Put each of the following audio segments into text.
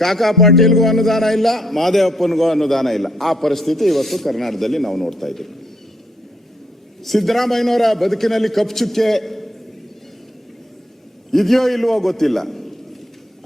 ಕಾಕಾ ಪಾಟೀಲ್ಗೂ ಅನುದಾನ ಇಲ್ಲ, ಮಾದೇವಪ್ಪನಿಗೂ ಅನುದಾನ ಇಲ್ಲ. ಆ ಪರಿಸ್ಥಿತಿ ಇವತ್ತು ಕರ್ನಾಟಕದಲ್ಲಿ ನಾವು ನೋಡ್ತಾ ಇದ್ದೀವಿ. ಸಿದ್ದರಾಮಯ್ಯನವರ ಬದುಕಿನಲ್ಲಿ ಕಪ್ಪು ಚುಕ್ಕೆ ಇದೆಯೋ ಇಲ್ವೋ ಗೊತ್ತಿಲ್ಲ.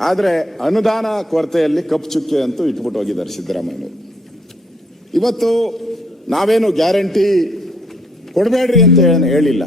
ಆದರೆ ಅನುದಾನ ಕೊರತೆಯಲ್ಲಿ ಕಪ್ಪು ಚುಕ್ಕೆ ಅಂತೂ ಇಟ್ಬಿಟ್ಟು ಹೋಗಿದ್ದಾರೆ ಸಿದ್ದರಾಮಯ್ಯನವರು. ಇವತ್ತು ನಾವೇನು ಗ್ಯಾರಂಟಿ ಕೊಡಬೇಡ್ರಿ ಅಂತ ಹೇಳ- ಹೇಳಿಲ್ಲ.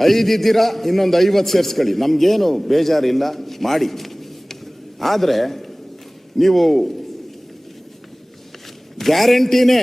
ಐದು ಇದ್ದೀರಾ ಇನ್ನೊಂದು ಐವತ್ತು ಸೇರಿಸ್ಕೊಳ್ಳಿ. ನಮಗೇನು ಬೇಜಾರಿಲ್ಲ, ಮಾಡಿ. ಆದರೆ ನೀವು ಗ್ಯಾರಂಟಿನೇ,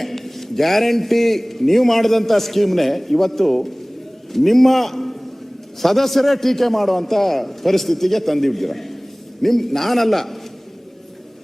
ಗ್ಯಾರಂಟಿ ನೀವು ಮಾಡಿದಂಥ ಸ್ಕೀಮ್ನೇ ಇವತ್ತು ನಿಮ್ಮ ಸದಸ್ಯರೇ ಟೀಕೆ ಮಾಡುವಂಥ ಪರಿಸ್ಥಿತಿಗೆ ತಂದಿದ್ದೀರ. ನಿಮ್ಮ ನಾನಲ್ಲ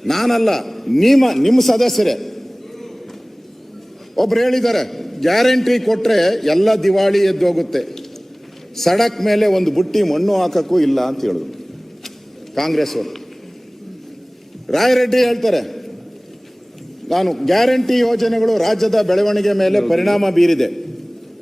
ನಾನಲ್ಲ, ನಿಮ್ಮ ನಿಮ್ಮ ಸದಸ್ಯರೇ. ಒಬ್ರು ಹೇಳಿದ್ದಾರೆ, ಗ್ಯಾರಂಟಿ ಕೊಟ್ಟರೆ ಎಲ್ಲ ದಿವಾಳಿ ಎದ್ದೋಗುತ್ತೆ. ಸಡಕ್ ಮೇಲೆ ಒಂದು ಬುಟ್ಟಿ ಮಣ್ಣು ಹಾಕೋಕ್ಕೂ ಇಲ್ಲ ಅಂತ ಹೇಳಿದ್ರು ಕಾಂಗ್ರೆಸ್ ಅವರು ರಾಯರೆಡ್ಡಿ ಹೇಳ್ತಾರೆ, ನಾನು ಗ್ಯಾರಂಟಿ ಯೋಜನೆಗಳು ರಾಜ್ಯದ ಬೆಳವಣಿಗೆ ಮೇಲೆ ಪರಿಣಾಮ ಬೀರಿದೆ.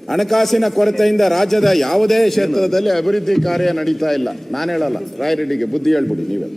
ಹಣಕಾಸಿನ ಕೊರತೆಯಿಂದ ರಾಜ್ಯದ ಯಾವುದೇ ಕ್ಷೇತ್ರದಲ್ಲಿ ಅಭಿವೃದ್ಧಿ ಕಾರ್ಯ ನಡೀತಾ ಇಲ್ಲ. ನಾನು ಹೇಳಲ್ಲ ರಾಯರೆಡ್ಡಿಗೆ ಬುದ್ಧಿ ಹೇಳ್ಬಿಡಿ ನೀವೇ.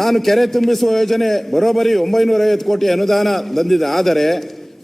ನಾನು ಕೆರೆ ತುಂಬಿಸುವ ಯೋಜನೆ ಬರೋಬ್ಬರಿ ಒಂಬೈನೂರ ಐವತ್ತು ಕೋಟಿ ಅನುದಾನ ತಂದಿದೆ. ಆದರೆ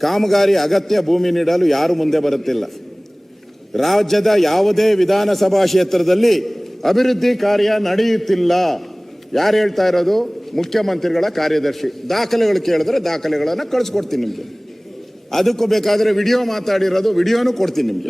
ಕಾಮಗಾರಿ ಅಗತ್ಯ ಭೂಮಿ ನೀಡಲು ಯಾರು ಮುಂದೆ ಬರುತ್ತಿಲ್ಲ. ರಾಜ್ಯದ ಯಾವುದೇ ವಿಧಾನಸಭಾ ಕ್ಷೇತ್ರದಲ್ಲಿ ಅಭಿವೃದ್ಧಿ ಕಾರ್ಯ ನಡೆಯುತ್ತಿಲ್ಲ. ಯಾರು ಹೇಳ್ತಾ ಇರೋದು? ಮುಖ್ಯಮಂತ್ರಿಗಳ ಕಾರ್ಯದರ್ಶಿ. ದಾಖಲೆಗಳು ಕೇಳಿದ್ರೆ ದಾಖಲೆಗಳನ್ನು ಕಳಿಸ್ಕೊಡ್ತೀನಿ ನಿಮಗೆ. ಅದಕ್ಕೂ ಬೇಕಾದ್ರೆ ವಿಡಿಯೋ ಮಾತಾಡಿರೋದು ವಿಡಿಯೋನು ಕೊಡ್ತೀನಿ ನಿಮಗೆ?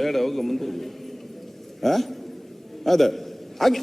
ಅದೇ. ಹಾಗೆ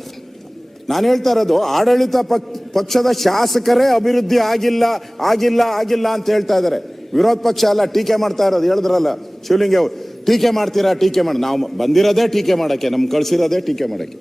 ನಾನು ಹೇಳ್ತಾ ಇರೋದು ಆಡಳಿತ ಪಕ್ ಪಕ್ಷದ ಶಾಸಕರೇ ಅಭಿವೃದ್ಧಿ ಆಗಿಲ್ಲ ಆಗಿಲ್ಲ ಆಗಿಲ್ಲ ಅಂತ ಹೇಳ್ತಾ ಇದ್ದಾರೆ ವಿರೋಧ ಪಕ್ಷ ಅಲ್ಲ ಟೀಕೆ ಮಾಡ್ತಾ ಇರೋದು ಹೇಳಿದ್ರಲ್ಲ ಶಿವಲಿಂಗ ಅವರು. ಟೀಕೆ ಮಾಡ್ತೀರಾ ಟೀಕೆ ಮಾಡಿ ನಾವು ಬಂದಿರೋದೇ ಟೀಕೆ ಮಾಡೋಕ್ಕೆ ನಮ್ಗೆ ಕಳಿಸಿರೋದೇ ಟೀಕೆ ಮಾಡೋಕ್ಕೆ.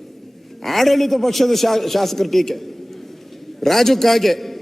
ಆಡಳಿತ ಪಕ್ಷದ ಶಾ- ಶಾಸಕರ ಟೀಕೆ. ರಾಜು ಕಾಗೆ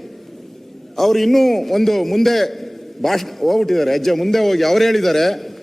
ಅವ್ರು ಇನ್ನೂ ಒಂದು ಮುಂದೆ ಭಾಷಣ ಹೋಗ್ಬಿಟ್ಟಿದ್ದಾರೆ. ಹೆಜ್ಜೆ ಮುಂದೆ ಹೋಗಿ ಅವ್ರು ಹೇಳಿದ್ದಾರೆ,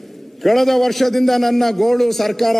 ಕಳೆದ ವರ್ಷದಿಂದ ನನ್ನ ಗೋಳು ಸರ್ಕಾರ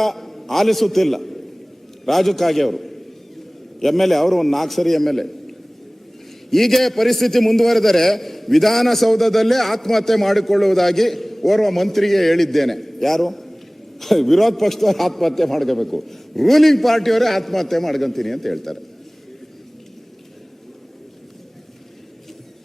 ಆಲಿಸುತ್ತಿಲ್ಲ. ರಾಜು ಕಾಗೆ ಅವರು, ಎಂ ಎಲ್ ಎ, ಅವರು ಒಂದು ನಾಲ್ಕು ಸರಿ ಎಂ ಎಲ್ ಎ. ಹೀಗೆ ಪರಿಸ್ಥಿತಿ ಮುಂದುವರೆದರೆ ವಿಧಾನಸೌಧದಲ್ಲೇ ಆತ್ಮಹತ್ಯೆ ಮಾಡಿಕೊಳ್ಳುವುದಾಗಿ ಓರ್ವ ಮಂತ್ರಿಗೆ ಹೇಳಿದ್ದೇನೆ. ಯಾರು? ವಿರೋಧ ಪಕ್ಷದವರು ಆತ್ಮಹತ್ಯೆ ಮಾಡ್ಕೋಬೇಕು. ರೂಲಿಂಗ್ ಪಾರ್ಟಿಯವರೇ ಆತ್ಮಹತ್ಯೆ ಮಾಡ್ಕೊಂತೀನಿ ಅಂತ ಹೇಳ್ತಾರೆ.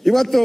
ಇವತ್ತು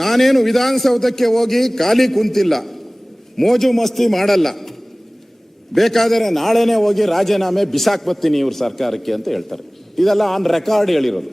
ನಾನೇನು ವಿಧಾನಸೌಧಕ್ಕೆ ಹೋಗಿ ಖಾಲಿ ಕುಂತಿಲ್ಲ, ಮೋಜು ಮಸ್ತಿ ಮಾಡಲ್ಲ. ಬೇಕಾದರೆ ನಾಳೆನೇ ಹೋಗಿ ರಾಜೀನಾಮೆ ಬಿಸಾಕ್ ಬರ್ತೀನಿ ಇವ್ರ ಸರ್ಕಾರಕ್ಕೆ ಅಂತ ಹೇಳ್ತಾರೆ. ಇದೆಲ್ಲ ಆನ್ ರೆಕಾರ್ಡ್ ಹೇಳಿರೋದು.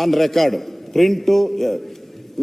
ಆನ್ ರೆಕಾರ್ಡ್ ಪ್ರಿಂಟು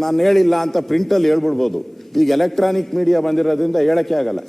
ನಾನು ಹೇಳಿಲ್ಲ ಅಂತ ಪ್ರಿಂಟಲ್ಲಿ ಹೇಳ್ಬಿಡ್ಬೋದು. ಈಗ ಎಲೆಕ್ಟ್ರಾನಿಕ್ ಮೀಡಿಯಾ ಬಂದಿರೋದ್ರಿಂದ ಹೇಳೋಕ್ಕೆ ಆಗಲ್ಲ.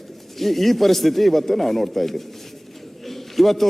ಈ ಈ ಪರಿಸ್ಥಿತಿ ಇವತ್ತು ನಾವು ನೋಡ್ತಾ ಇದ್ದೀವಿ. ಇವತ್ತು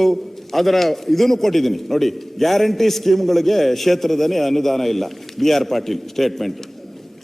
ಅದರ ಇದನ್ನು ಕೊಟ್ಟಿದ್ದೀನಿ. ನೋಡಿ, ಗ್ಯಾರಂಟಿ ಸ್ಕೀಮ್ಗಳಿಗೆ ಕ್ಷೇತ್ರದಲ್ಲಿ ಅನುದಾನ ಇಲ್ಲ. B R Patil statement.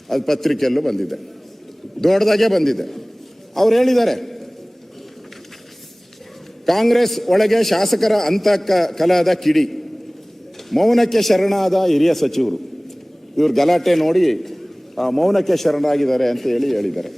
ಅದು ಪತ್ರಿಕೆಯಲ್ಲೂ ಬಂದಿದೆ. ದೊಡ್ಡದಾಗೆ ಬಂದಿದೆ. ಅವ್ರು ಹೇಳಿದ್ದಾರೆ. ಕಾಂಗ್ರೆಸ್ ಒಳಗೆ ಶಾಸಕರ ಅಂತ ಕಲಾದ ಕಿಡಿ. ಮೌನಕ್ಕೆ ಶರಣಾದ ಹಿರಿಯ ಸಚಿವರು. ಇವರು ಗಲಾಟೆ ನೋಡಿ ಮೌನಕ್ಕೆ ಶರಣಾಗಿದ್ದಾರೆ ಅಂತ ಹೇಳಿ ಹೇಳಿದ್ದಾರೆ.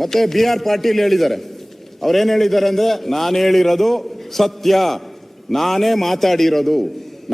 ಮತ್ತೆ ಬಿ ಆರ್ ಪಾಟೀಲ್ ಹೇಳಿದ್ದಾರೆ. ಅವ್ರೇನು ಹೇಳಿದ್ದಾರೆ ಅಂದರೆ, ನಾನು ಹೇಳಿರೋದು ಸತ್ಯ. ನಾನೇ ಮಾತಾಡಿರೋದು,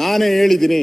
ನಾನೇ ಹೇಳಿದ್ದೀನಿ.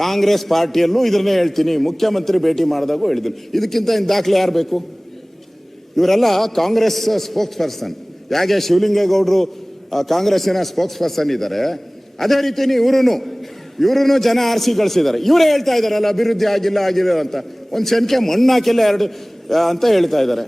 ಕಾಂಗ್ರೆಸ್ ಪಾರ್ಟಿಯಲ್ಲೂ ಇದನ್ನೇ ಹೇಳ್ತೀನಿ. ಮುಖ್ಯಮಂತ್ರಿ ಭೇಟಿ ಮಾಡಿದಾಗೂ ಹೇಳಿದ್ರು ಇದಕ್ಕಿಂತ ಇನ್ನು ದಾಖಲೆ ಯಾರು ಬೇಕು? ಇವರೆಲ್ಲ ಕಾಂಗ್ರೆಸ್ ಸ್ಪೋಕ್ಸ್ ಪರ್ಸನ್ ಯಾಕೆ ಶಿವಲಿಂಗೇಗೌಡರು ಕಾಂಗ್ರೆಸ್ಸಿನ ಸ್ಪೋಕ್ಸ್ ಪರ್ಸನ್ ಇದ್ದಾರೆ ಅದೇ ರೀತಿನೇ ಇವರು ಇವರು ಜನ ಆರಿಸಿ ಗಳಿಸಿದ್ದಾರೆ ಇವರೇ ಹೇಳ್ತಾ ಇದ್ದಾರಲ್ಲ ಅಭಿವೃದ್ಧಿ ಆಗಿಲ್ಲ ಆಗಿಲ್ಲ ಅಂತ. ಒಂದು ಸಂಖ್ಯೆ ಮಣ್ಣು ಹಾಕಿಲ್ಲ ಎರಡು ಅಂತ ಹೇಳ್ತಾ ಇದ್ದಾರೆ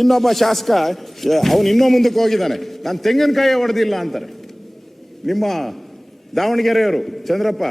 ಇನ್ನೊಬ್ಬ ಶಾಸಕ ಅವನು ಇನ್ನೂ ಮುಂದಕ್ಕೆ ಹೋಗಿದ್ದಾನೆ. ನಾನು ತೆಂಗಿನಕಾಯಿ ಹೊಡೆದಿಲ್ಲ ಅಂತಾರೆ. ನಿಮ್ಮ ದಾವಣಗೆರೆಯವರು ಚಂದ್ರಪ್ಪ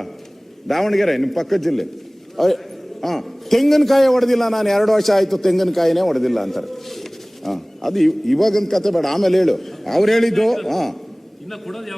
ದಾವಣಗೆರೆ ನಿಮ್ಮ ಪಕ್ಕದ ಜಿಲ್ಲೆ. ಹಾಂ ಹಾ. ತೆಂಗಿನಕಾಯಿ ಹೊಡೆದಿಲ್ಲ ನಾನು ಎರಡು ವರ್ಷ ಆಯಿತು ತೆಂಗಿನಕಾಯಿನೇ ಹೊಡೆದಿಲ್ಲ ಅಂತಾರೆ. ಹಾಂ ಅದು ಇವ್- ಇವಾಗಿನ ಕತೆ ಬೇಡ ಆಮೇಲೆ ಹೇಳು. ಅವ್ರು ಹೇಳಿದ್ದು ಹಾಂ.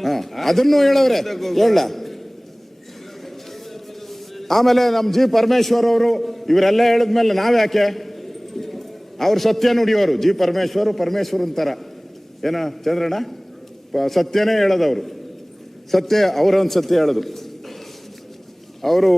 ಹಾಂ ಅದನ್ನು ಹೇಳವ್ರೆ ಹೇಳ. ಆಮೇಲೆ ನಮ್ಮ ಜಿ ಪರಮೇಶ್ವರ್ ಅವರು ಇವರೆಲ್ಲ ಹೇಳಿದ್ಮೇಲೆ ನಾವ್ಯಾಕೆ? ಅವ್ರು ಸತ್ಯ ನುಡಿಯೋರು ಜಿ ಪರಮೇಶ್ವರು ಪರಮೇಶ್ವರ್ ಅಂತಾರ ಏನ ಚಂದ್ರಣ್ಣ? ಪ- ಸತ್ಯನೇ ಹೇಳೋದವರು. ಸತ್ಯ ಅವರೊಂದು ಸತ್ಯ ಹೇಳೋದು. ಅವರು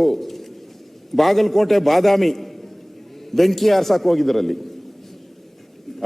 ಬಾಗಲಕೋಟೆ ಬಾದಾಮಿ ಬೆಂಕಿ ಆರ್ಸಕ್ಕೆ ಹೋಗಿದ್ರಲ್ಲಿ.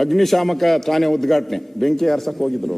ಅಗ್ನಿಶಾಮಕ ಠಾಣೆ ಉದ್ಘಾಟನೆ, ಬೆಂಕಿ ಆರ್ಸಕ್ಕೆ ಹೋಗಿದ್ರು.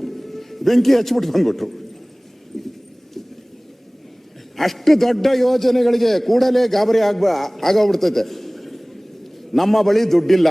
ಬೆಂಕಿ ಹಚ್ಬಿಟ್ಟು ಬಂದ್ಬಿಟ್ರು ಅಷ್ಟು ದೊಡ್ಡ ಯೋಜನೆಗಳಿಗೆ ಕೂಡಲೇ ಗಾಬರಿ ಆಗ್ಬ, ಆಗೋಗ್ಬಿಡ್ತೈತೆ. ನಮ್ಮ ಬಳಿ ದುಡ್ಡಿಲ್ಲ.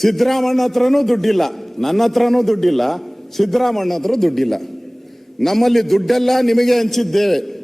ಸಿದ್ದರಾಮಣ್ಣ ಹತ್ರನೂ ದುಡ್ಡಿಲ್ಲ, ನನ್ನ ಹತ್ರನೂ ದುಡ್ಡಿಲ್ಲ. ಸಿದ್ದರಾಮಣ್ಣ ಹತ್ರ ದುಡ್ಡಿಲ್ಲ. ನಮ್ಮಲ್ಲಿ ದುಡ್ಡೆಲ್ಲ ನಿಮಗೆ ಹಂಚಿದ್ದೇವೆ.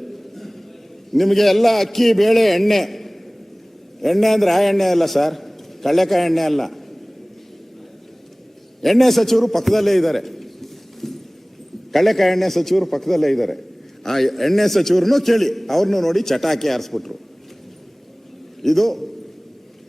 ನಿಮಗೆ ಎಲ್ಲ ಅಕ್ಕಿ, ಬೇಳೆ, ಎಣ್ಣೆ. ಎಣ್ಣೆ ಅಂದ್ರೆ ಆ ಎಣ್ಣೆ ಅಲ್ಲ ಸರ್ ಕಳ್ಳೆಕಾಯಿ ಎಣ್ಣೆ ಅಲ್ಲ. ಎಣ್ಣೆ ಸಚಿವರು ಪಕ್ಕದಲ್ಲೇ ಇದ್ದಾರೆ. ಕಳ್ಳೆಕಾಯಿ ಎಣ್ಣೆ ಸಚಿವರು ಪಕ್ಕದಲ್ಲೇ ಇದ್ದಾರೆ. ಆ ಎಣ್ಣೆ ಸಚಿವರನ್ನು ಕೇಳಿ, ಅವ್ರನ್ನೂ ನೋಡಿ ಚಟಾಕಿ ಆರಿಸ್ಬಿಟ್ರು. ಇದು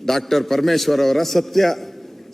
ಡಾಕ್ಟರ್ ಪರಮೇಶ್ವರ್ ಅವರ ಸತ್ಯ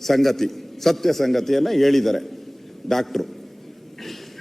ಸಂಗತಿ, ಸತ್ಯ ಸಂಗತಿಯನ್ನು ಹೇಳಿದ್ದಾರೆ ಡಾಕ್ಟ್ರು.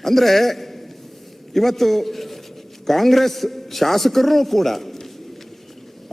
ಅಂದರೆ ಇವತ್ತು ಕಾಂಗ್ರೆಸ್ ಶಾಸಕರು ಕೂಡ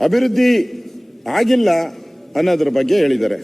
ಅಭಿವೃದ್ಧಿ ಆಗಿಲ್ಲ ಅನ್ನೋದ್ರ ಬಗ್ಗೆ ಹೇಳಿದ್ದಾರೆ.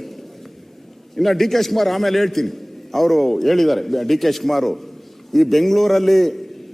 ಇನ್ನು ಡಿ ಕೆ ಶಿವಕುಮಾರ್ ಆಮೇಲೆ ಹೇಳ್ತೀನಿ. ಅವರು ಹೇಳಿದ್ದಾರೆ. ಡಿ ಕೆ ಕುಮಾರ್ ಈ ಬೆಂಗಳೂರಲ್ಲಿ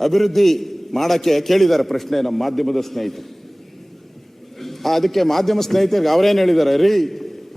ಅಭಿವೃದ್ಧಿ ಮಾಡೋಕ್ಕೆ ಕೇಳಿದ್ದಾರೆ ಪ್ರಶ್ನೆ ನಮ್ಮ ಮಾಧ್ಯಮದ ಸ್ನೇಹಿತರು. ಅದಕ್ಕೆ ಮಾಧ್ಯಮ ಸ್ನೇಹಿತರಿಗೆ ಅವರೇನು ಹೇಳಿದ್ದಾರೆ? ರೀ,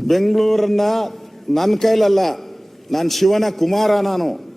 ಬೆಂಗಳೂರನ್ನ ನನ್ನ ಕೈಲಲ್ಲ, ನಾನು ಶಿವನ ಕುಮಾರ ನಾನು.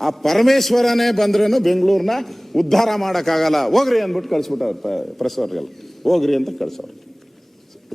ಆ ಪರಮೇಶ್ವರನೇ ಬಂದ್ರೂ ಬೆಂಗಳೂರನ್ನ ಉದ್ಧಾರ ಮಾಡೋಕ್ಕಾಗಲ್ಲ. ಹೋಗ್ರಿ ಅಂದ್ಬಿಟ್ಟು ಕಳಿಸ್ಬಿಟ್ಟವ್ರು ಪ್ರೆಸ್ ಅವ್ರಿಗೆಲ್ಲ ಹೋಗ್ರಿ ಅಂತ ಕಳಿಸೋರು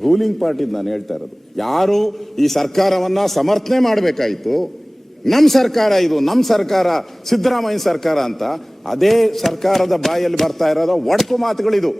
ರೂಲಿಂಗ್ ಪಾರ್ಟಿ ನಾನು ಹೇಳ್ತಾ ಇರೋದು. ಯಾರು ಈ ಸರ್ಕಾರವನ್ನು ಸಮರ್ಥನೆ ಮಾಡಬೇಕಾಯಿತು ನಮ್ಮ ಸರ್ಕಾರ ಇದು ನಮ್ಮ ಸರ್ಕಾರ, ಸಿದ್ದರಾಮಯ್ಯ ಸರ್ಕಾರ ಅಂತ, ಅದೇ ಸರ್ಕಾರದ ಬಾಯಲ್ಲಿ ಬರ್ತಾ ಇರೋದು ಒಡಕು ಮಾತುಗಳಿದು.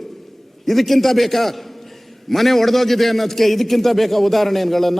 ಇದಕ್ಕಿಂತ ಬೇಕಾ ಮನೆ ಒಡೆದೋಗಿದೆ ಅನ್ನೋದಕ್ಕೆ ಇದಕ್ಕಿಂತ ಬೇಕಾ ಉದಾಹರಣೆಗಳನ್ನ?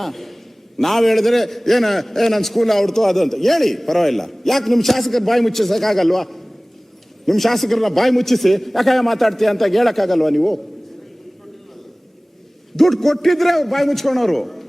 ನಾವು ಹೇಳಿದ್ರೆ, ಏನು, ಏ ನನ್ನ ಸ್ಕೂಲ್ ಆಡ್ತು ಅದು ಅಂತ. ಹೇಳಿ, ಪರವಾಗಿಲ್ಲ. ಯಾಕೆ ನಿಮ್ಮ ಶಾಸಕರ ಬಾಯಿ ಮುಚ್ಚಿಸೋಕ್ಕಾಗಲ್ವಾ? ನಿಮ್ಮ ಶಾಸಕರನ್ನ ಬಾಯಿ ಮುಚ್ಚಿಸಿ ಯಾಕೆ ಮಾತಾಡ್ತೀಯ ಅಂತ ಹೇಳೋಕ್ಕಾಗಲ್ವಾ ನೀವು? ದುಡ್ಡು ಕೊಟ್ಟಿದ್ರೆ ಅವ್ರು ಬಾಯಿ ಮುಚ್ಕೊಂಡವ್ರು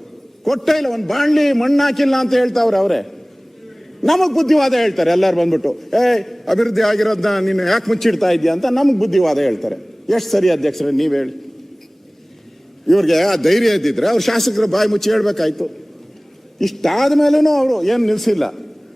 ಕೊಟ್ಟೇ ಇಲ್ಲ, ಒಂದು ಬಾಣ್ಲಿ ಮಣ್ಣು ಹಾಕಿಲ್ಲ ಅಂತ ಹೇಳ್ತಾವ್ರೆ ಅವರೇ. ನಮಗೆ ಬುದ್ಧಿವಾದ ಹೇಳ್ತಾರೆ, ಎಲ್ಲರೂ ಬಂದ್ಬಿಟ್ಟು. ಏ, ಅಭಿವೃದ್ಧಿ ಆಗಿರೋದನ್ನ ನೀನು ಯಾಕೆ ಮುಚ್ಚಿಡ್ತಾ ಇದೆಯಾ ಅಂತ ನಮಗೆ ಬುದ್ಧಿವಾದ ಹೇಳ್ತಾರೆ. ಎಷ್ಟು ಸರಿ ಅಧ್ಯಕ್ಷರೇ, ನೀವು ಹೇಳಿ. ಇವ್ರಿಗೆ ಆ ಧೈರ್ಯ ಇದ್ದಿದ್ರೆ ಅವ್ರು ಶಾಸಕರು ಬಾಯಿ ಮುಚ್ಚಿ ಹೇಳ್ಬೇಕಾಯ್ತು. ಇಷ್ಟಾದ ಮೇಲೂ ಅವರು ಏನು ನಿಲ್ಲಿಸಿಲ್ಲ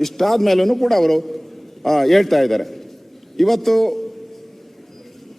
ಇಷ್ಟಾದ ಮೇಲೂ ಕೂಡ ಅವರು ಹೇಳ್ತಾ ಇದ್ದಾರೆ. ಇವತ್ತು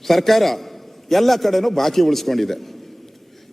ಸರ್ಕಾರ ಎಲ್ಲ ಕಡೆನೂ ಬಾಕಿ ಉಳಿಸ್ಕೊಂಡಿದೆ.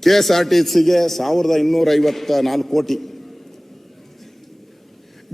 ಕೆ ಎಸ್ ಆರ್ ಟಿ ಸಿಗೆ ಸಾವಿರದ ಇನ್ನೂರ ಐವತ್ತ ನಾಲ್ಕು ಕೋಟಿ.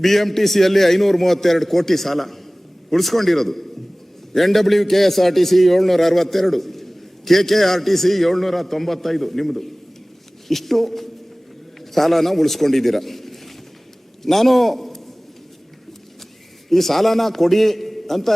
ಬಿ ಎಂ ಟಿ ಸಿಯಲ್ಲಿ ಐನೂರ ಮೂವತ್ತೆರಡು ಕೋಟಿ ಸಾಲ ಉಳಿಸ್ಕೊಂಡಿರೋದು. N W K S R T C ಏಳ್ನೂರ ಅರವತ್ತೆರಡು, K K R T C ಏಳ್ನೂರ ತೊಂಬತ್ತೈದು ನಿಮ್ಮದು ಇಷ್ಟು ಸಾಲನ ಉಳಿಸ್ಕೊಂಡಿದ್ದೀರ. ನಾನು ಈ ಸಾಲನ ಕೊಡಿ ಅಂತ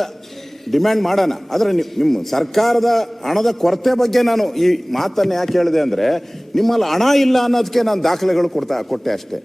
ಡಿಮ್ಯಾಂಡ್ ಮಾಡೋಣ. ಆದರೆ ನಿಮ್ಮ ಸರ್ಕಾರದ ಹಣದ ಕೊರತೆ ಬಗ್ಗೆ ನಾನು ಈ ಮಾತನ್ನು ಯಾಕೆ ಹೇಳಿದೆ ಅಂದರೆ, ನಿಮ್ಮಲ್ಲಿ ಹಣ ಇಲ್ಲ ಅನ್ನೋದಕ್ಕೆ ನಾನು ದಾಖಲೆಗಳು ಕೊಡ್ತಾ, ಕೊಟ್ಟೆ ಅಷ್ಟೇ.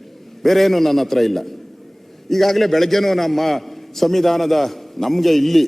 ಬೇರೆ ಏನು ನನ್ನ ಹತ್ರ ಇಲ್ಲ. ಈಗಾಗಲೇ ಬೆಳಗ್ಗೆನೂ ನಮ್ಮ ಸಂವಿಧಾನದ ನಮಗೆ ಇಲ್ಲಿ,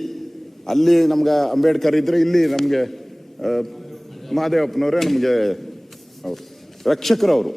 ಅಲ್ಲಿ ನಮ್ಗೆ ಅಂಬೇಡ್ಕರ್ ಇದ್ದರೆ ಇಲ್ಲಿ ನಮಗೆ ಮಹಾದೇವಪ್ಪನವರೇ ನಮಗೆ ರಕ್ಷಕರವರು.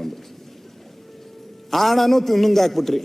ಒಂದು. ಹಣನೂ ಹಾಕ್ಬಿಟ್ರಿ.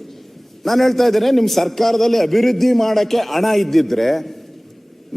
ನಾನು ಹೇಳ್ತಾ ಇದ್ದೇನೆ ನಿಮ್ಮ ಸರ್ಕಾರದಲ್ಲಿ ಅಭಿವೃದ್ಧಿ ಮಾಡೋಕ್ಕೆ ಹಣ ಇದ್ದಿದ್ರೆ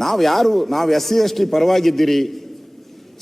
ನಾವು ಯಾರು, ನಾವು ಎಸ್ ಸಿ ಎಸ್ ಟಿ ಪರವಾಗಿದ್ದೀರಿ,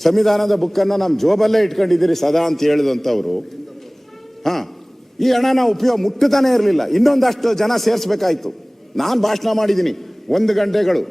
ಸಂವಿಧಾನದ ಬುಕ್ಕನ್ನು ನಮ್ಮ ಜೋಬಲ್ಲೇ ಇಟ್ಕೊಂಡಿದ್ದೀರಿ ಸದಾ ಅಂತ ಹೇಳಿದಂಥವ್ರು ಹಾಂ, ಈ ಹಣ ನಾವು ಉಪಯೋಗ ಮುಟ್ಟುತ್ತಾನೆ ಇರಲಿಲ್ಲ. ಇನ್ನೊಂದಷ್ಟು ಜನ ಸೇರಿಸ್ಬೇಕಾಯ್ತು. ನಾನು ಭಾಷಣ ಮಾಡಿದ್ದೀನಿ, ಒಂದು ಗಂಟೆಗಳು.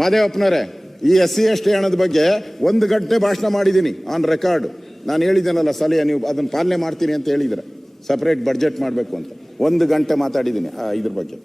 ಮಾದೇವಪ್ಪನವರೇ, ಈ ಎಸ್ ಸಿ ಎಸ್ ಟಿ ಹಣದ ಬಗ್ಗೆ ಒಂದು ಗಂಟೆ ಭಾಷಣ ಮಾಡಿದ್ದೀನಿ ಆನ್ ರೆಕಾರ್ಡ್ ನಾನು ಹೇಳಿದ್ದೇನಲ್ಲ ಸಲಹೆ, ನೀವು ಅದನ್ನು ಪಾಲನೆ ಮಾಡ್ತೀನಿ ಅಂತ ಹೇಳಿದ್ರೆ. ಸಪ್ರೇಟ್ ಬಡ್ಜೆಟ್ ಮಾಡಬೇಕು ಅಂತ. ಒಂದು ಗಂಟೆ ಮಾತಾಡಿದ್ದೀನಿ ಆ, ಇದ್ರ ಬಗ್ಗೆ.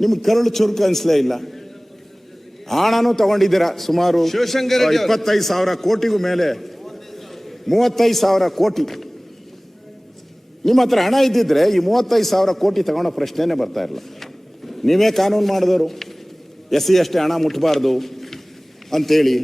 ನಿಮ್ಗೆ ಕರಳು ಚುರುಕು ಅನಿಸ್ಲೇ ಇಲ್ಲ? ಹಣನೂ ತಗೊಂಡಿದ್ದೀರಾ? ಸುಮಾರು ಇಪ್ಪತ್ತೈದು ಸಾವಿರ ಕೋಟಿಗೂ ಮೇಲೆ. ಮೂವತ್ತೈದು ಸಾವಿರ ಕೋಟಿ. ನಿಮ್ಮ ಹತ್ರ ಹಣ ಇದ್ದಿದ್ರೆ ಈ ಮೂವತ್ತೈದು ಸಾವಿರ ಕೋಟಿ ತಗೊಳ್ಳೋ ಪ್ರಶ್ನೆನೇ ಬರ್ತಾ ಇರಲ್ಲ. ನೀವೇ ಕಾನೂನು ಮಾಡಿದವರು. ಎಸ್ ಸಿ ಎಷ್ಟೇ ಹಣ ಮುಟ್ಟಬಾರ್ದು ಅಂತೇಳಿ.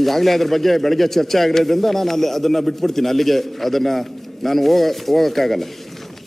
ಈಗಾಗಲೇ ಅದ್ರ ಬಗ್ಗೆ ಬೆಳಗ್ಗೆ ಚರ್ಚೆ ಆಗಿರೋದ್ರಿಂದ ನಾನು ಅಲ್ಲಿ ಅದನ್ನು ಬಿಟ್ಬಿಡ್ತೀನಿ ಅಲ್ಲಿಗೆ ಅದನ್ನು ನಾನು ಹೋಗ, ಹೋಗೋಕ್ಕಾಗಲ್ಲ.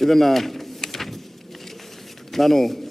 ಇದನ್ನು ನಾನು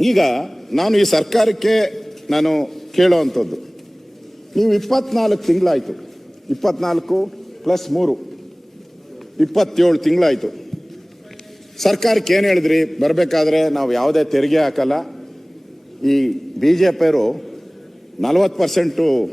ಈಗ ನಾನು ಈ ಸರ್ಕಾರಕ್ಕೆ ನಾನು ಕೇಳೋವಂಥದ್ದು ನೀವು ಇಪ್ಪತ್ನಾಲ್ಕು ತಿಂಗಳಾಯಿತು. ಇಪ್ಪತ್ನಾಲ್ಕು ಪ್ಲಸ್ ಮೂರು. ಇಪ್ಪತ್ತೇಳು ತಿಂಗಳಾಯಿತು. ಸರ್ಕಾರಕ್ಕೆ ಏನು ಹೇಳಿದ್ರಿ? ಬರಬೇಕಾದ್ರೆ ನಾವು ಯಾವುದೇ ತೆರಿಗೆ ಹಾಕಲ್ಲ. ಈ ಬಿ ಜೆ ಪಿಯವರು ನಲವತ್ತು ಪರ್ಸೆಂಟು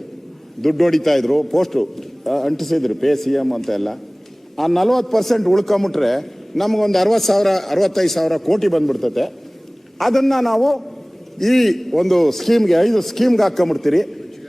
ದುಡ್ಡು ಹೊಡಿತಾ ಇದ್ರು, ಪೋಸ್ಟು. ಅಂಟಿಸಿದ್ರು, ಪೇ ಸಿ ಎಂ ಅಂತ ಎಲ್ಲ ಆ ನಲ್ವತ್ತು ಪರ್ಸೆಂಟ್ ಉಳ್ಕೊಂಬಿಟ್ರೆ ನಮಗೊಂದು ಅರವತ್ತು ಸಾವಿರ, ಅರವತ್ತೈದು ಸಾವಿರ ಕೋಟಿ ಬಂದ್ಬಿಡ್ತತೆ. ಅದನ್ನು ನಾವು ಈ ಒಂದು ಸ್ಕೀಮ್ಗೆ, ಐದು ಸ್ಕೀಮ್ಗೆ ಹಾಕೊಂಬಿಡ್ತೀರಿ.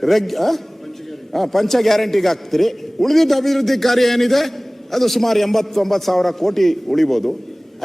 ರೆಗ್ ಹಾಂ ಪಂಚ ಗ್ಯಾರಂಟಿಗೆ ಹಾಕ್ತೀರಿ. ಉಳಿದಿದ್ದ ಅಭಿವೃದ್ಧಿ ಕಾರ್ಯ ಏನಿದೆ? ಅದು ಸುಮಾರು ಎಂಬತ್ತೊಂಬತ್ತು ಸಾವಿರ ಕೋಟಿ ಉಳಿಬೋದು.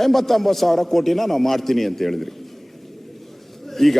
ಎಂಬತ್ತೊಂಬತ್ತು ಸಾವಿರ ಕೋಟಿನ ನಾವು ಮಾಡ್ತೀನಿ ಅಂತ ಹೇಳಿದ್ರಿ. ಈಗ,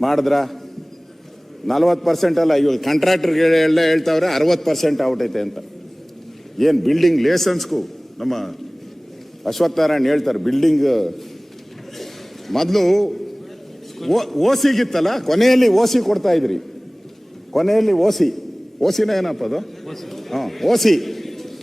ಮಾಡಿದ್ರ? ನಲ್ವತ್ತು ಪರ್ಸೆಂಟ್ ಅಲ್ಲ ಇವಾಗ ಕಾಂಟ್ರಾಕ್ಟರ್ಗೆ ಎಲ್ಲ ಹೇಳ್ತಾವ್ರೆ ಅರವತ್ತು ಪರ್ಸೆಂಟ್ ಔಟೈತೆ ಅಂತ. ಏನು ಬಿಲ್ಡಿಂಗ್ ಲೇಸನ್ಸ್ಗು ನಮ್ಮ ಅಶ್ವತ್ಥನಾರಾಯಣ ಹೇಳ್ತಾರೆ ಬಿಲ್ಡಿಂಗ್ ಮೊದಲು ಓಸಿಗಿತ್ತಲ್ಲ ಕೊನೆಯಲ್ಲಿ ಓಸಿ ಕೊಡ್ತಾ ಇದ್ರಿ. ಕೊನೆಯಲ್ಲಿ ಓಸಿ. ಓಸಿನ ಏನಪ್ಪ ಅದು? ಹಾಂ, ಓಸಿ.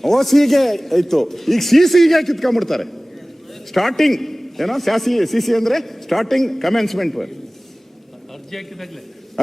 ಓಸಿಗೆ ಇತ್ತು. ಈಗ ಸಿ ಸಿಗೆ ಕಿತ್ಕೊಂಡ್ಬಿಡ್ತಾರೆ. ಸ್ಟಾರ್ಟಿಂಗ್ ಏನೋ ಸ್ಯಾಸಿ ಸಿ ಸಿ ಅಂದರೆ ಸ್ಟಾರ್ಟಿಂಗ್ ಕಮೆನ್ಸ್ಮೆಂಟ್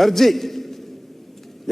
ಅರ್ಜಿ.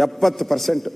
ಎಪ್ಪತ್ತು ಪರ್ಸೆಂಟ್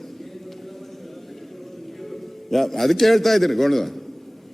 ಅದಕ್ಕೆ ಹೇಳ್ತಾ ಇದ್ದೀನಿ ಗೋಣ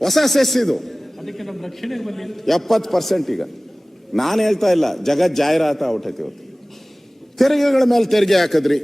ಹೊಸ ಸೆಸ್ ಇದು. ಎಪ್ಪತ್ತು ಪರ್ಸೆಂಟ್ ಈಗ. ನಾನು ಹೇಳ್ತಾ ಇಲ್ಲ ಜಗತ್ ಜಾಹೀರಾತ ಔಟೈತಿ ಇವತ್ತು ತೆರಿಗೆಗಳ ಮೇಲೆ ತೆರಿಗೆ ಹಾಕಿದ್ರಿ.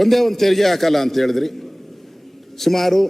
ಒಂದೇ ಒಂದು ತೆರಿಗೆ ಹಾಕಲ್ಲ ಅಂತ ಹೇಳಿದ್ರಿ. ಸುಮಾರು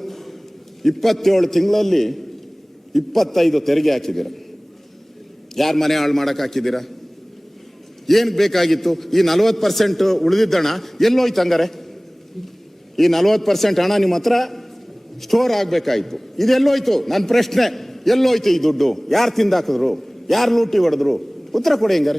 ಇಪ್ಪತ್ತೇಳು ತಿಂಗಳಲ್ಲಿ ಇಪ್ಪತ್ತೈದು ತೆರಿಗೆ ಹಾಕಿದ್ದೀರ. ಯಾರು ಮನೆ ಹಾಳು ಮಾಡೋಕೆ ಹಾಕಿದ್ದೀರಾ? ಏನು ಬೇಕಾಗಿತ್ತು? ಈ ನಲ್ವತ್ತು ಪರ್ಸೆಂಟ್ ಉಳಿದಿದ್ದಣ, ಎಲ್ಲೋಯ್ತು ಹಂಗಾರೆ? ಈ ನಲ್ವತ್ತು ಪರ್ಸೆಂಟ್ ಹಣ ನಿಮ್ಮ ಹತ್ರ ಸ್ಟೋರ್ ಆಗಬೇಕಾಯ್ತು. ಇದೆಲ್ಲೋಯ್ತು ನನ್ನ ಪ್ರಶ್ನೆ. ಎಲ್ಲೋಯ್ತು ಈ ದುಡ್ಡು? ಯಾರು ತಿಂದಾಕಿದ್ರು? ಯಾರು ಲೂಟಿ ಹೊಡೆದ್ರು? ಉತ್ತರ ಕೊಡಿ ಹಂಗಾರೆ.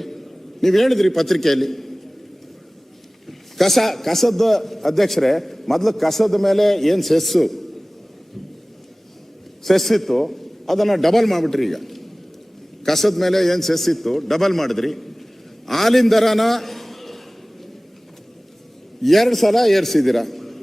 ನೀವು ಹೇಳಿದ್ರಿ ಪತ್ರಿಕೆಯಲ್ಲಿ. ಕಸ, ಕಸದ ಅಧ್ಯಕ್ಷರೇ, ಮೊದಲು ಕಸದ ಮೇಲೆ ಏನು ಸೆಸ್ಸು? ಸೆಸ್ಸಿತ್ತು, ಅದನ್ನು ಡಬಲ್ ಮಾಡಿಬಿಟ್ರಿ ಈಗ. ಕಸದ ಮೇಲೆ ಏನು ಸೆಸ್ಸಿತ್ತು? ಡಬಲ್ ಮಾಡಿದ್ರಿ. ಹಾಲಿನ ದರನ ಎರಡು ಸಲ ಏರಿಸಿದ್ದೀರ.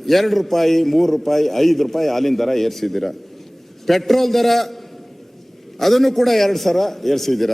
ಎರಡು ರೂಪಾಯಿ, ಮೂರು ರೂಪಾಯಿ, ಐದು ರೂಪಾಯಿ ಹಾಲಿನ ದರ ಏರಿಸಿದ್ದೀರ. ಪೆಟ್ರೋಲ್ ದರ ಅದನ್ನು ಕೂಡ ಎರಡು ಸಲ ಏರಿಸಿದ್ದೀರ.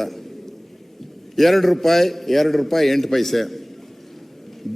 ಎರಡು ರೂಪಾಯಿ ಎರಡು ರೂಪಾಯಿ, ಎಂಟು ಪೈಸೆ.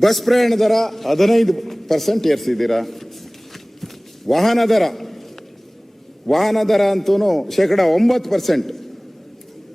ಬಸ್ ಪ್ರಯಾಣ ದರ ಹದಿನೈದು ಪರ್ಸೆಂಟ್ ಏರಿಸಿದ್ದೀರ. ವಾಹನ ದರ ವಾಹನ ದರ ಅಂತೂ ಶೇಕಡ ಒಂಬತ್ತು ಪರ್ಸೆಂಟ್.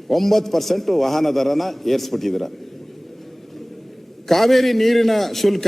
ಒಂಬತ್ತು ಪರ್ಸೆಂಟು ವಾಹನ ದರನ ಏರಿಸ್ಬಿಟ್ಟಿದ್ದೀರಾ. ಕಾವೇರಿ ನೀರಿನ ಶುಲ್ಕ,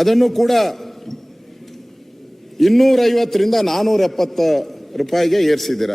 ಅದನ್ನು ಕೂಡ ಇನ್ನೂರೈವತ್ತರಿಂದ ನಾನ್ನೂರ ಎಪ್ಪತ್ತು ರೂಪಾಯಿಗೆ ಏರಿಸಿದ್ದೀರ?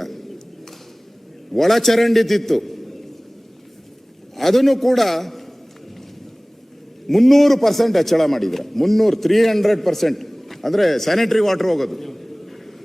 ಒಳಚರಂಡಿ ತಿತ್ತು. ಅದನ್ನು ಕೂಡ ಮುನ್ನೂರು ಪರ್ಸೆಂಟ್ ಹೆಚ್ಚಳ ಮಾಡಿದ್ರ ಮುನ್ನೂರು ತ್ರೀ ಹಂಡ್ರೆಡ್ ಪರ್ಸೆಂಟ್. ಅಂದರೆ ಸ್ಯಾನಿಟರಿ ವಾಟರ್ ಹೋಗೋದು.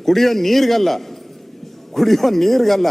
ಕುಡಿಯೋ ನೀರಿಗಲ್ಲ. ಕುಡಿಯೋ ನೀರಿಗಲ್ಲ.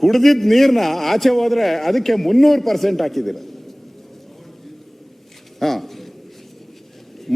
ಕುಡ್ದಿದ್ದ ನೀರನ್ನ ಆಚೆ ಹೋದರೆ ಅದಕ್ಕೆ ಮುನ್ನೂರು ಪರ್ಸೆಂಟ್ ಹಾಕಿದ್ದೀರ? ಹಾಂ.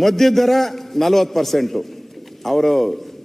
ಮದ್ಯದ ದರ ನಲ್ವತ್ತು ಪರ್ಸೆಂಟು. ಅವರು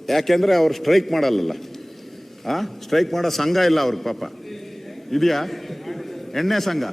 ಯಾಕೆಂದರೆ ಅವರು ಸ್ಟ್ರೈಕ್ ಮಾಡಲ್ಲಲ್ಲ. ಹಾಂ ಸ್ಟ್ರೈಕ್ ಮಾಡೋ ಸಂಘ ಇಲ್ಲ ಅವ್ರಿಗೆ ಪಾಪ. ಇದೆಯಾ? ಎಣ್ಣೆ ಸಂಘ.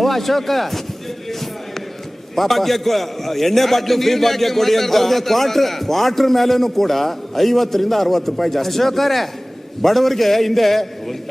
ಓ ಅಶೋಕ. ಎಣ್ಣೆ ಬಾಟ್ಲು ಭಾಗ್ಯ ಕೊಡಿ ಅಂತ. ಕ್ವಾರ್ಟರ್ ಕ್ವಾರ್ಟರ್ ಮೇಲೇನು ಕೂಡ ಐವತ್ತರಿಂದ ಅರವತ್ತು ರೂಪಾಯಿ ಜಾಸ್ತಿ. ಅಶೋಕರೇ. ಬಡವರಿಗೆ ಹಿಂದೆ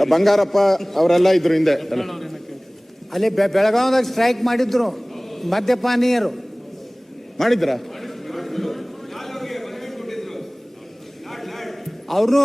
ಬಂಗಾರಪ್ಪ ಅವರೆಲ್ಲ ಇದ್ರು ಹಿಂದೆ. ಅಲ್ಲಿ ಬೆ- ಬೆಳಗಾವದಾಗ ಸ್ಟ್ರೈಕ್ ಮಾಡಿದ್ರು ಮದ್ಯಪಾನೀಯರು. ಮಾಡಿದ್ರ? ಅವರು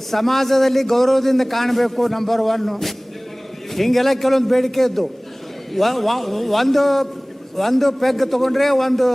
ಸಮಾಜದಲ್ಲಿ ಗೌರವದಿಂದ ಕಾಣಬೇಕು ನಂಬರ್ ಒನ್ನು ಹಿಂಗೆಲ್ಲ ಕೆಲವೊಂದು ಬೇಡಿಕೆ ಇದ್ದು. ಒಂದು ಒಂದು ಪೆಗ್ ತಗೊಂಡ್ರೆ ಒಂದು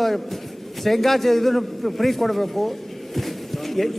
ಶೇಂಗಾ ಇದನ್ನು ಫ್ರೀ ಕೊಡಬೇಕು.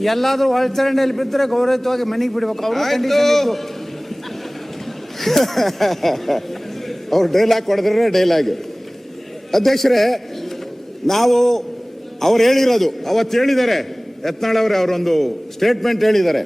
ಎಲ್ಲಾದರೂ ಒಳಚರಣೆಯಲ್ಲಿ ಬಿದ್ದರೆ ಗೌರವಯುತವಾಗಿ ಮನೆಗೆ ಬಿಡಬೇಕು. ಅವರು ಕಂಡೀಷನ್ ಇತ್ತು ಅವ್ರು ಡೈಲಾಗ್ ಕೊಡಿದ್ರೆ ಡೈಲಾಗ್ ಅಧ್ಯಕ್ಷರೇ, ನಾವು ಅವ್ರು ಹೇಳಿರೋದು, ಅವತ್ತು ಹೇಳಿದ್ದಾರೆ. ಯತ್ನಾಳ್ ಅವರೇ ಅವರೊಂದು ಸ್ಟೇಟ್ಮೆಂಟ್ ಹೇಳಿದ್ದಾರೆ.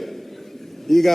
ಈಗ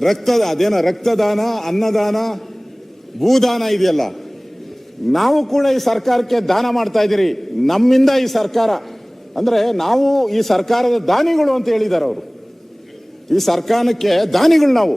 ರಕ್ತದ ಅದೇನೋ ರಕ್ತದಾನ, ಅನ್ನದಾನ, ಭೂದಾನ ಇದೆಯಲ್ಲ, ನಾವು ಕೂಡ ಈ ಸರ್ಕಾರಕ್ಕೆ ದಾನ ಮಾಡ್ತಾ ಇದ್ದೀರಿ. ನಮ್ಮಿಂದ ಈ ಸರ್ಕಾರ. ಅಂದ್ರೆ ನಾವು ಈ ಸರ್ಕಾರದ ದಾನಿಗಳು ಅಂತ ಹೇಳಿದ್ದಾರೆ ಅವರು. ಈ ಸರ್ಕಾರಕ್ಕೆ ದಾನಿಗಳು ನಾವು.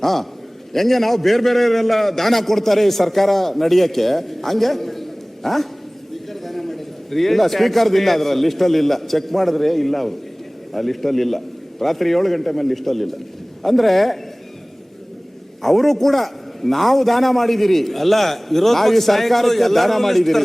ಹಾ. ಹೆಂಗೆ ನಾವು ಬೇರೆ ಬೇರೆಯವರೆಲ್ಲ ದಾನ ಕೊಡ್ತಾರೆ ಈ ಸರ್ಕಾರ ನಡೆಯಕ್ಕೆ? ಹಂಗೆ? ಇಲ್ಲ ಸ್ಪೀಕರ್ ಇಲ್ಲ ಅದರ ಲಿಸ್ಟಲ್ಲಿ ಇಲ್ಲ. ಚೆಕ್ ಮಾಡಿದ್ರೆ ಇಲ್ಲ ಅವರು. ಆ ಲಿಸ್ಟಲ್ಲಿ ಇಲ್ಲ. ರಾತ್ರಿ ಏಳು ಗಂಟೆ ಮೇಲೆ ಲಿಸ್ಟಲ್ಲಿ ಇಲ್ಲ. ಅಂದ್ರೆ ಅವರು ಕೂಡ ನಾವು ದಾನ ಮಾಡಿದಿರಿ. ಅಲ್ಲ ನಾವು ಈ ಸರ್ಕಾರ ಸರ್ಕಾರಕ್ಕೆ ದಾನ ಮಾಡಿದಿರಿ.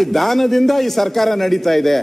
ಈ ದಾನದಿಂದ ಈ ಸರ್ಕಾರ ನಡೀತಾ ಇದೆ.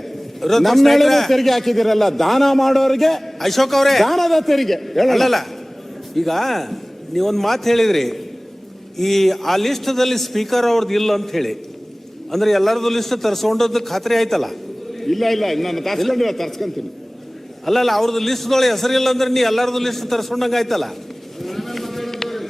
ನಮ್ಮ ಮೇಲೆ ತೆರಿಗೆ ಹಾಕಿದಿರಲ್ಲ. ದಾನ ಮಾಡೋರಿಗೆ ಅಶೋಕ್ ಅವರೇ. ದಾನದ ತೆರಿಗೆ. ಹೇಳಲ್ಲ ಈಗ ನೀವೊಂದು ಮಾತು ಹೇಳಿದ್ರಿ ಈ ಆ ಲಿಸ್ಟದಲ್ಲಿ ಸ್ಪೀಕರ್ ಅವ್ರದ್ದು ಇಲ್ಲ ಅಂತ ಹೇಳಿ. ಅಂದ್ರೆ ಎಲ್ಲರದ್ದು ಲಿಸ್ಟ್ ತರಿಸ್ಕೊಂಡದ್ದು ಖಾತ್ರಿ ಆಯ್ತಲ್ಲ? ಇಲ್ಲ ಇಲ್ಲ ನಾನು ತರ್ಸ್ಕೊಂಡಿಲ್ಲ ತರ್ಸ್ಕೊಂತೀನಿ. ಅಲ್ಲಲ್ಲ ಅವ್ರದ್ದು ಲಿಸ್ಟ್ದೊಳಗೆ ಹೆಸರಿಲ್ಲ ಅಂದ್ರೆ ನೀ ಎಲ್ಲರದ್ದು ಲಿಸ್ಟ್ ತರಿಸ್ಕೊಂಡಂಗೆ ಆಯ್ತಲ್ಲ?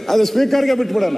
ಅದು ಸ್ಪೀಕರ್ಗೆ ಬಿಟ್ಬಿಡೋಣ.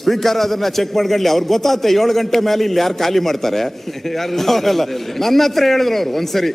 ಸ್ಪೀಕರ್ ಅದನ್ನ ಚೆಕ್ ಮಾಡ್ಕೊಳ್ಳಿ ಅವ್ರಿಗೆ ಗೊತ್ತಾಗುತ್ತೆ ಏಳು ಗಂಟೆ ಮೇಲೆ ಇಲ್ಲಿ ಯಾರು ಖಾಲಿ ಮಾಡ್ತಾರೆ. ಅವರೆಲ್ಲ ನನ್ನ ಹತ್ರ ಹೇಳಿದ್ರು ಅವ್ರು ಒಂದ್ಸರಿ.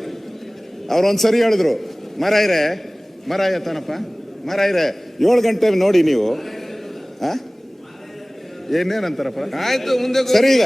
ಅವ್ರು ಒಂದ್ಸರಿ ಹೇಳಿದ್ರು ಮರಾಯ್ರೆ ಮರ ಎತ್ತಾನಪ್ಪ ಮರಾಯ್ರೆ ಏಳು ಗಂಟೆ ನೋಡಿ ನೀವು. ಆ? ಏನೇನಂತಾರಪ್ಪ? ಆಯ್ತು ಮುಂದೆ ಸರಿ ಈಗ.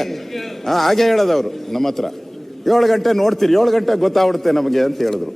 ಹಾ ಹಾಗೆ ಹೇಳೋದು ಅವರು ನಮ್ಮ ಹತ್ರ. ಏಳು ಗಂಟೆ ನೋಡ್ತೀರಿ ಏಳು ಗಂಟೆ ಗೊತ್ತಾಗ್ಬಿಡುತ್ತೆ ನಮಗೆ ಅಂತ ಹೇಳಿದ್ರು.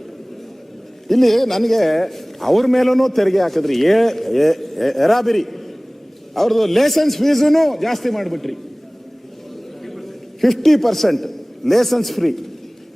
ಇಲ್ಲಿ ನನಗೆ ಅವ್ರ ಮೇಲೂ ತೆರಿಗೆ ಹಾಕಿದ್ರಿ. ಏ ಏ- ಏ- ಎರಾಬಿರಿ ಅವ್ರದ್ದು ಲೇಸನ್ಸ್ ಫೀಸೂ ಜಾಸ್ತಿ ಮಾಡಿಬಿಟ್ರಿ. Fifty percent licence free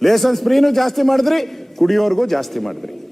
licence ಫ್ರೀನೂ ಜಾಸ್ತಿ ಮಾಡಿದ್ರಿ ಕುಡಿಯೋರ್ಗೂ ಜಾಸ್ತಿ ಮಾಡಿದ್ರಿ.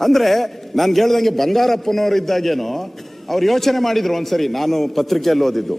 ಅಂದ್ರೆ ನಾನು ಹೇಳ್ದಂಗೆ ಬಂಗಾರಪ್ಪನವ್ರು ಇದ್ದಾಗೇನೋ ಅವ್ರು ಯೋಚನೆ ಮಾಡಿದ್ರು ಒಂದ್ಸರಿ, ನಾನು ಪತ್ರಿಕೆಯಲ್ಲಿ ಓದಿದ್ದು.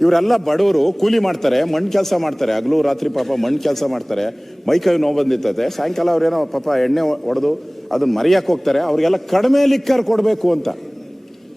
ಇವರೆಲ್ಲ ಬಡವರು ಕೂಲಿ ಮಾಡ್ತಾರೆ, ಮಣ್ಣು ಕೆಲಸ ಮಾಡ್ತಾರೆ. ಹಗಲು ರಾತ್ರಿ ಪಾಪ ಮಣ್ಣು ಕೆಲಸ ಮಾಡ್ತಾರೆ. ಮೈಕೈ ನೋವು ಬಂದಿರ್ತದೆ. ಸಾಯಂಕಾಲ ಅವ್ರೇನೋ ಪಾಪ ಎಣ್ಣೆ ಹೊಡೆದು ಅದನ್ನ ಮರೆಯಕ್ಕೆ ಹೋಗ್ತಾರೆ. ಅವ್ರಿಗೆಲ್ಲ ಕಡಿಮೆ ಲಿಕ್ಕರ್ ಕೊಡಬೇಕು ಅಂತ.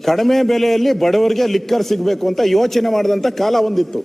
ಕಡಿಮೆ ಬೆಲೆಯಲ್ಲಿ ಬಡವರಿಗೆ ಲಿಕ್ಕರ್ ಸಿಗಬೇಕು ಅಂತ ಯೋಚನೆ ಮಾಡಿದಂಥ ಕಾಲ ಒಂದಿತ್ತು.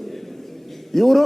ಇವರು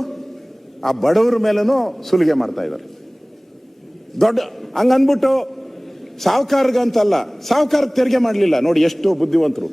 ಆ ಬಡವರ ಮೇಲೂ ಸುಲಿಗೆ ಮಾಡ್ತಾ ಇದ್ದಾರೆ. ದೊಡ್ಡ ಹಂಗನ್ಬಿಟ್ಟು ಸಾವುಕಾರ್ಗಂತಲ್ಲ ಸಾವುಕಾರ ತೆರಿಗೆ ಮಾಡಲಿಲ್ಲ. ನೋಡಿ ಎಷ್ಟು ಬುದ್ಧಿವಂತರು.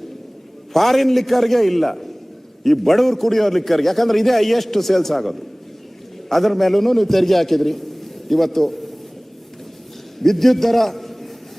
ಫಾರಿನ್ ಲಿಕ್ಕರ್ಗೆ ಇಲ್ಲ. ಈ ಬಡವರು ಕುಡಿಯೋ ಲಿಕ್ಕರ್ಗೆ ಯಾಕಂದ್ರೆ ಇದೇ ಹೈಯೆಸ್ಟ್ ಸೇಲ್ಸ್ ಆಗೋದು. ಅದ್ರ ಮೇಲೂ ನೀವು ತೆರಿಗೆ ಹಾಕಿದ್ರಿ. ಇವತ್ತು ವಿದ್ಯುತ್ ದರ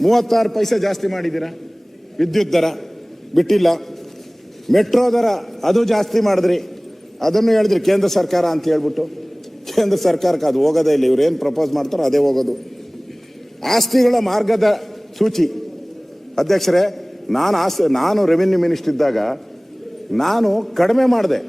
ಮೂವತ್ತಾರು ಪೈಸೆ ಜಾಸ್ತಿ ಮಾಡಿದ್ದೀರಾ? ವಿದ್ಯುತ್ ದರ ಬಿಟ್ಟಿಲ್ಲ. ಮೆಟ್ರೋ ದರ ಅದು ಜಾಸ್ತಿ ಮಾಡಿದ್ರಿ. ಅದನ್ನು ಹೇಳಿದ್ರಿ ಕೇಂದ್ರ ಸರ್ಕಾರ ಅಂತ ಹೇಳ್ಬಿಟ್ಟು. ಕೇಂದ್ರ ಸರ್ಕಾರಕ್ಕೆ ಅದು ಹೋಗೋದೇ ಇಲ್ಲ. ಇವ್ರು ಏನು ಪ್ರಪೋಸ್ ಮಾಡ್ತಾರೋ ಅದೇ ಹೋಗೋದು. ಆಸ್ತಿಗಳ ಮಾರ್ಗದ ಸೂಚಿ. ಅಧ್ಯಕ್ಷರೇ, ನಾನು ಆಸ್ತಿ ನಾನು ರೆವಿನ್ಯೂ ಮಿನಿಸ್ಟರ್ ಇದ್ದಾಗ ನಾನು ಕಡಿಮೆ ಮಾಡಿದೆ.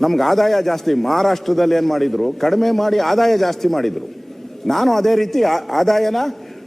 ನಮ್ಗೆ ಆದಾಯ ಜಾಸ್ತಿ, ಮಹಾರಾಷ್ಟ್ರದಲ್ಲಿ ಏನು ಮಾಡಿದ್ರು, ಕಡಿಮೆ ಮಾಡಿ ಆದಾಯ ಜಾಸ್ತಿ ಮಾಡಿದರು. ನಾನು ಅದೇ ರೀತಿ ಆದಾಯನ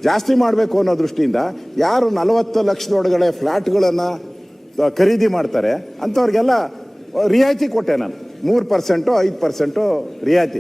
ಜಾಸ್ತಿ ಮಾಡಬೇಕು ಅನ್ನೋ ದೃಷ್ಟಿಯಿಂದ ಯಾರು ನಲವತ್ತು ಲಕ್ಷದೊಳಗಡೆ ಫ್ಲ್ಯಾಟ್ಗಳನ್ನು ಖರೀದಿ ಮಾಡ್ತಾರೆ, ಅಂಥವ್ರಿಗೆಲ್ಲ ರಿಯಾಯಿತಿ ಕೊಟ್ಟೆ ನಾನು. ಮೂರು ಪರ್ಸೆಂಟು, ಐದು ಪರ್ಸೆಂಟು ರಿಯಾಯಿತಿ.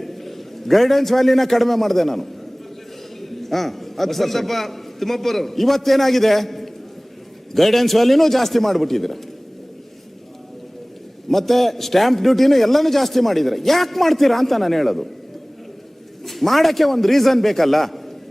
ಗೈಡೆನ್ಸ್ ವ್ಯಾಲಿನ ಕಡಿಮೆ ಮಾಡಿದೆ ನಾನು. ಇವತ್ತೇನಾಗಿದೆ? ಗೈಡೆನ್ಸ್ ವ್ಯಾಲ್ಯೂನು ಜಾಸ್ತಿ ಮಾಡಿಬಿಟ್ಟಿದ್ದೀರ. ಮತ್ತೆ ಸ್ಟ್ಯಾಂಪ್ ಡ್ಯೂಟಿನೂ ಎಲ್ಲನೂ ಜಾಸ್ತಿ ಮಾಡಿದ್ರೆ ಯಾಕೆ ಮಾಡ್ತೀರಾ ಅಂತ ನಾನು ಹೇಳೋದು. ಮಾಡಕ್ಕೆ ಒಂದು ರೀಸನ್ ಬೇಕಲ್ಲ.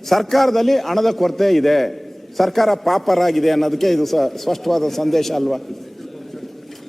ಸರ್ಕಾರದಲ್ಲಿ ಹಣದ ಕೊರತೆ ಇದೆ. ಸರ್ಕಾರ ಪಾಪರಾಗಿದೆ ಅನ್ನೋದಕ್ಕೆ ಇದು ಸ್ಪಷ್ಟವಾದ ಸಂದೇಶ ಅಲ್ವಾ?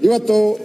ಇವತ್ತು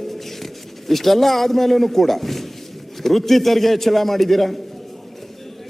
ಇಷ್ಟೆಲ್ಲ ಆದಮೇಲೂ ಕೂಡ ವೃತ್ತಿ ತೆರಿಗೆ ಹೆಚ್ಚಳ ಮಾಡಿದ್ದೀರಾ?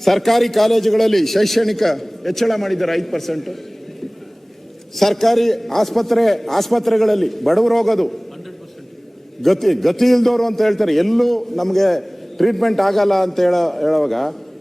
ಸರ್ಕಾರಿ ಕಾಲೇಜುಗಳಲ್ಲಿ ಶೈಕ್ಷಣಿಕ ಹೆಚ್ಚಳ ಮಾಡಿದ್ದಾರೆ ಐದು ಪರ್ಸೆಂಟ್. ಸರ್ಕಾರಿ ಆಸ್ಪತ್ರೆ, ಆಸ್ಪತ್ರೆಗಳಲ್ಲಿ ಬಡವರು ಹೋಗೋದು ಗತಿ ಗತಿ ಇಲ್ದವರು ಅಂತ ಹೇಳ್ತಾರೆ. ಎಲ್ಲೂ ನಮಗೆ ಟ್ರೀಟ್ಮೆಂಟ್ ಆಗಲ್ಲ ಅಂತ ಹೇಳೋ, ಹೇಳುವಾಗ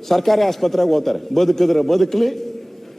ಸರ್ಕಾರಿ ಆಸ್ಪತ್ರೆಗೆ ಹೋಗ್ತಾರೆ. ಬದುಕಿದ್ರೆ ಬದುಕಲಿ,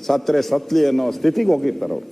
ಸತ್ತರೆ ಸತ್ಲಿ ಅನ್ನೋ ಸ್ಥಿತಿಗೆ ಹೋಗಿರ್ತಾರೆ ಅವರು.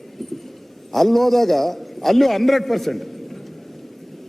ಅಲ್ಲಿ ಹೋದಾಗ ಅಲ್ಲೂ ಹಂಡ್ರೆಡ್ ಪರ್ಸೆಂಟ್.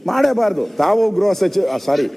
ಮಾಡೇಬಾರ್ದು ತಾವು ಗೃಹ ಸಚಿವ ಸಾರಿ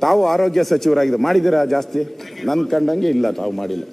ತಾವು ಆರೋಗ್ಯ ಸಚಿವರಾಗಿದ್ದು ಮಾಡಿದ್ದೀರಾ ಜಾಸ್ತಿ? ನನ್ನ ಕಂಡಂಗೆ ಇಲ್ಲ, ತಾವು ಮಾಡಿಲ್ಲ.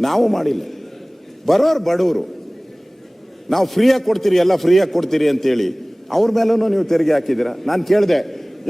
ನಾವು ಮಾಡಿಲ್ಲ. ಬರೋರು ಬಡವರು. ನಾವು ಫ್ರೀಯಾಗಿ ಕೊಡ್ತೀರಿ, ಎಲ್ಲ ಫ್ರೀಯಾಗಿ ಕೊಡ್ತೀರಿ ಅಂತೇಳಿ. ಅವ್ರ ಮೇಲೂ ನೀವು ತೆರಿಗೆ ಹಾಕಿದ್ದೀರಾ? ನಾನು ಕೇಳಿದೆ,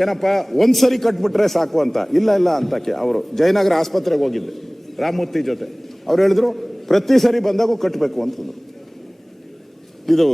ಏನಪ್ಪ, ಒಂದು ಸರಿ ಕಟ್ಬಿಟ್ರೆ ಸಾಕು ಅಂತ. ಇಲ್ಲ ಇಲ್ಲ ಅಂತ ಅವರು. ಜಯನಗರ ಆಸ್ಪತ್ರೆಗೆ ಹೋಗಿದ್ದೆ, ರಾಮಮೂರ್ತಿ ಜೊತೆ. ಅವ್ರು ಹೇಳಿದ್ರು, ಪ್ರತಿ ಸರಿ ಬಂದಾಗೂ ಕಟ್ಟಬೇಕು ಅಂತಂದ್ರು. ಇದು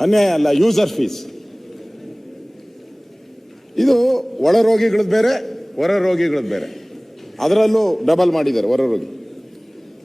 ಅನ್ಯಾಯ ಅಲ್ಲ ಯೂಸರ್ ಫೀಸ್ ಇದು ಒಳ ರೋಗಿಗಳದ್ದು ಬೇರೆ, ಹೊರ ರೋಗಿಗಳದ್ದು ಬೇರೆ. ಅದರಲ್ಲೂ ಡಬಲ್ ಮಾಡಿದ್ದಾರೆ ಹೊರ ರೋಗಿ.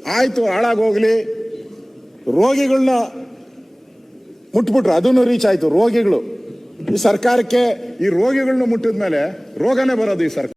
ಆಯಿತು, ಹಾಳಾಗೋಗ್ಲಿ. ರೋಗಿಗಳನ್ನ ಮುಟ್ಬಿಟ್ರು ಅದನ್ನು ರೀಚ್ ಆಯಿತು. ರೋಗಿಗಳು, ಈ ಸರ್ಕಾರಕ್ಕೆ ಈ ರೋಗಿಗಳನ್ನ ಮುಟ್ಟಿದ ಮೇಲೆ ರೋಗನೇ ಬರೋದು ಈ ಸರ್ಕಾರ.